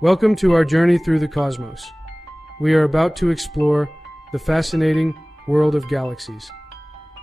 Welcome to our journey through the cosmos. We are about to explore the fascinating world of galaxies.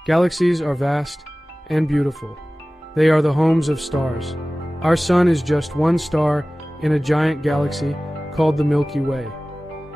Galaxies are vast and beautiful. They are the homes of stars. Our sun is just one star in a giant galaxy called the Milky Way.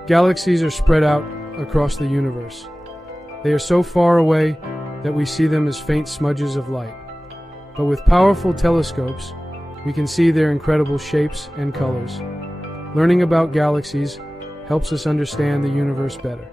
Galaxies are spread out across the universe. They are so far away that we see them as faint smudges of light. But with powerful telescopes, we can see their incredible shapes and colors. Learning about galaxies helps us understand the universe better.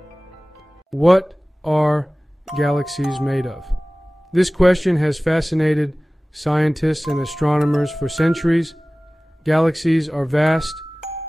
What are galaxies made of? This question has fascinated scientists and astronomers for centuries. Galaxies are vast,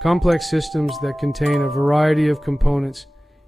complex systems that contain a variety of components,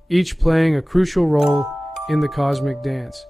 each playing a crucial role in the cosmic dance.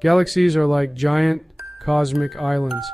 Galaxies are like giant cosmic islands,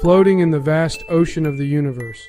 floating in the vast ocean of the universe.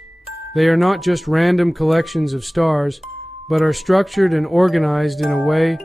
They are not just random collections of stars, but are structured and organized in a way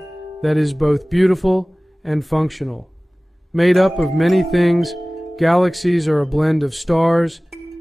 that is both beautiful and functional. Made up of many things, galaxies are a blend of stars,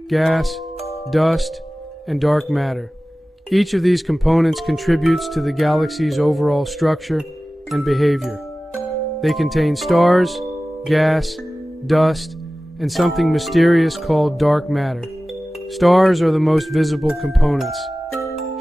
gas, dust, and dark matter. Each of these components contributes to the galaxy's overall structure and behavior. They contain stars, gas, dust, and something mysterious called dark matter. Stars are the most visible components,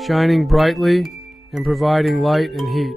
shining brightly and providing light and heat.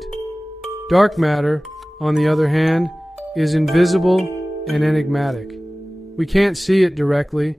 Dark matter, on the other hand, is invisible and enigmatic. We can't see it directly,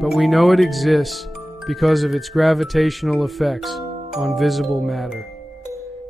but we know it exists because of its gravitational effects on visible matter.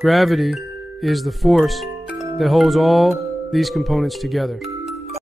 Gravity is the force that holds all these components together.